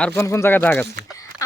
আর কোন কোন জায়গায় দাগ আছে?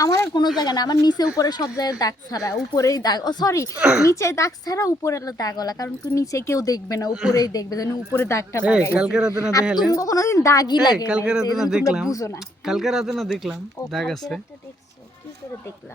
আমার আর কোনো জায়গা না আমার নিচে উপরে সব জায়গায় দাগ ছাড়া উপরেই দাগ ও সরি নিচে দাগ ছাড়া উপরে হলো দাগ ওলা কারণ কি নিচে কেউ দেখবে না উপরেই দেখবে যেন উপরে দাগটা এই কালকে রাতে না দেখালে? তুমি কোনোদিন দাগই লাগে কালকে রাতে না দেখলাম। কালকে রাতে না দেখলাম দাগ আছে। কি করে দেখলা?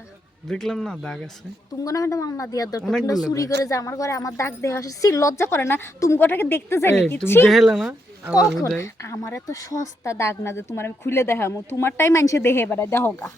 দেখলাম না দাগ আছে। তুমি না ম্যাডাম মামলা দেওয়ার দরকার অনেকগুলো চুরি করে যে আমার ঘরে আমার দাগ দেওয়া আসে সি লজ্জা করে না তুমি গোটাকে দেখতে যাই নাকি তুমি দেখালে না? কখন? আমার এত সস্তা দাগ না যে তোমার আমি খুলে দেখামো। তোমারটাই মানুষে দেখে বেড়ায় দেখো গা।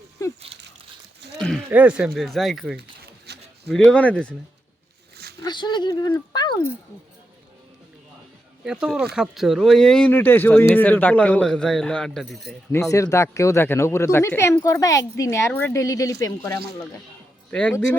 এ সেম রে যাই কই। ভিডিও বানাইতেছি না? আসলে কি বিভিন্ন পাগল এত বড় খাচ্ছর ওই এই ইউনিটে এসে ওই ইউনিটের দাগ পোলা কেউ- যায় আড্ডা দিতে। নিচের দাগ কেউ দেখে না উপরের দাগ তুমি প্রেম করবে একদিনে আর ওরা ডেলি ডেলি প্রেম করে আমার লগে। একদিন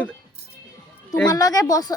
তোমার লগে বছর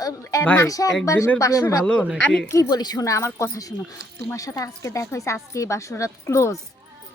মাসে একবার বাসরাত ভালো আমি কি বলি শোনো আমার কথা শোনো। তোমার সাথে আজকে দেখা হয়েছে আজকে বাসরাত ক্লোজ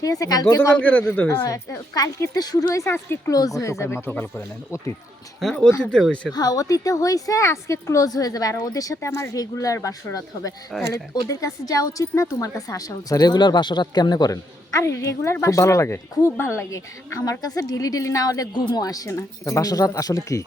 ঠিক আছে? কালকে গতকালকে রাতে তো হয়েছে। কালকে তো শুরু হয়েছে আজকে ক্লোজ হয়ে যাবে আছে? করে নেন অতীত। হ্যাঁ অতীতে হয়েছে হ্যাঁ অতীতে হয়েছে আজকে ক্লোজ হয়ে যাবে। আর ওদের সাথে আমার রেগুলার বাসরাত হবে। তাহলে ওদের কাছে যাওয়া উচিত না তোমার কাছে আসা উচিত আচ্ছা রেগুলার বাসরাত কেমনে করেন? আর রেগুলার খুব ভালো লাগে। খুব ভালো লাগে। আমার কাছে ডেলি ডেলি না হলে ঘুমও আসে না। বাসরাত আসলে কি?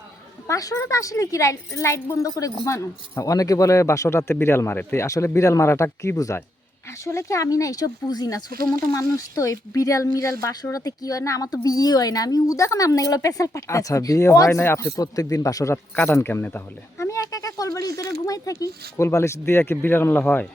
বাসরাত আসলে কি লাইট বন্ধ করে ঘুমানো? অনেকে বলে বাসরাতে বিড়াল মারে। তো আসলে বিড়াল মারাটা কি বোঝায়? আসলে কি আমি না এসব বুঝি না। ছোট মোটো মানুষ তো বিড়াল মিরাল বাসরাতে কি হয় না আমার তো বিয়ে হয় না। আমি উদা কামে পেশাল আচ্ছা বিয়ে হয় নাই আপনি প্রত্যেকদিন বাসরাত কাটান কেমনে তাহলে? আমি একা একা কলবালিশ ধরে ঘুমাই থাকি। কোল বালিশ দিয়ে কি বিড়াল মালা হয়?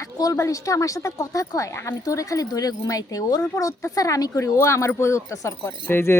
আর কোলবালিশটা আমার সাথে কথা কয় আমি তো ওরে খালি ধরে ঘুমাইতে ওর উপর অত্যাচার আমি করি ও আমার উপর অত্যাচার করে না। সেই যে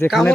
যেখানে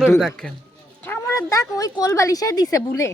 দাগ কামড়ের দাগ দিছে বলে।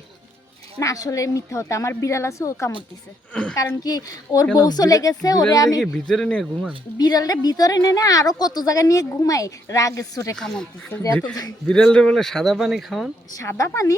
না আসলে মিথ্যা হতো আমার বিড়াল আছে ও কামড় দিছে। কারণ কি ওর বউ চলে গেছে ওরে আমি ভিতরে নিয়ে ঘুমান? বিড়ালটা ভিতরে আরও কত জায়গা নিয়ে ঘুমাই রাগের চোটে কামড় দিছে যে এত বিড়ালরে বলে সাদা পানি খাওয়ান? সাদা পানি?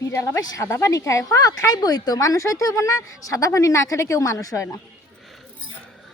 বিড়াল আবার সাদা পানি খায়। হ খাইবই তো মানুষ হইতে হইব না সাদা পানি না খেলে কেউ মানুষ হয় না।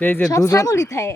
এই যে দুজন ছাগলই থাকে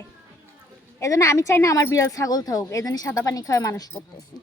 এজন্য আমি চাই না আমার বিড়াল ছাগল থাকুক এই জন্য সাদা পানি খাওয়া মানুষ করতেছি।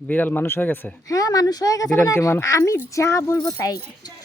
বিড়াল মানুষ হয়ে গেছে? হ্যাঁ মানুষ হয়ে গেছে বিড়াল মানে? আমি যা বলব তাই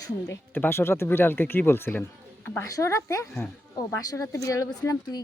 শুনবে। তো বাসরাতে বিড়ালকে কি বলছিলেন? বাসরাতে হ্যাঁ। ও বাসরাতে বিড়াল বলছিলাম তুই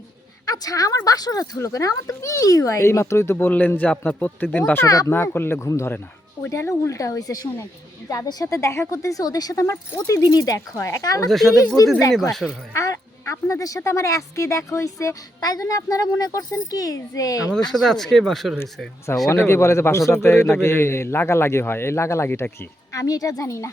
আচ্ছা আমার বাসরাত হলো কেন? আমার তো বিয়ে হয় এই মাত্রই তো বললেন যে আপনার প্রত্যেকদিন ওটা বাসরাত না করলে ঘুম ধরে না। ওইটা হলো উল্টা হয়েছে শুনেন। যাদের সাথে দেখা করতেছে ওদের সাথে আমার প্রতিদিনই দেখা হয়। এক আলাদা ওদের সাথে প্রতিদিনই বাসর হয়। আর আপনাদের সাথে আমার আজকে দেখা হয়েছে তাই জন্য আপনারা মনে করছেন কি যে আমাদের সাথে আজকেই বাসর হয়েছে। আচ্ছা অনেকেই বলে যে গোসল বাসরাতে করেই তো নাকি বের হয়ে লাগালাগি হয়। এই লাগালাগিটা কি? আমি এটা জানি না।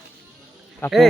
আপনার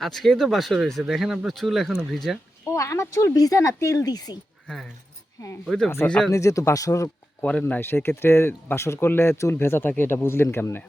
আজকেই তো বাসর হয়েছে। দেখেন আপনার চুল এখনও ভিজা। ও আমার চুল ভিজা না তেল দিছি। হ্যাঁ। হ্যাঁ। ওই তো আচ্ছা, ভিজা। আপনি যেহেতু বাসর করেন নাই সেই ক্ষেত্রে বাসর করলে চুল ভেজা থাকে এটা বুঝলেন কেমনে?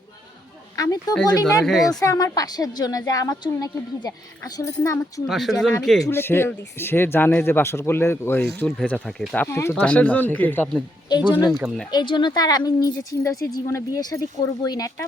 আমি তো বলি না বলছে আমার পাশের জন্য যে আমার চুল নাকি ভিজা। আসলে কিন্তু আমার চুল পাশের ভিজা না, আমি চুলে তেল দিছি। সে জানে যে বাসর করলে ওই চুল ভেজা থাকে তা আপনি তো হ্যাঁ। জানেন না পাশের জন সেই কে? ক্ষেত্রে আপনি এই জন্য বুঝলেন কেমনে? এই জন্য তার আমি নিজে চিন্তা করছি জীবনে বিয়ে শাদী করবোই না। একটা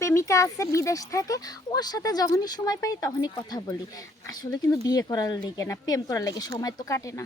প্রেমিকা আছে বিদেশ থাকে ওর সাথে যখনই সময় পাই তখনই কথা বলি। আসলে কিন্তু বিয়ে করার লেগে না প্রেম করার লেগে সময় তো কাটে না।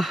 আহ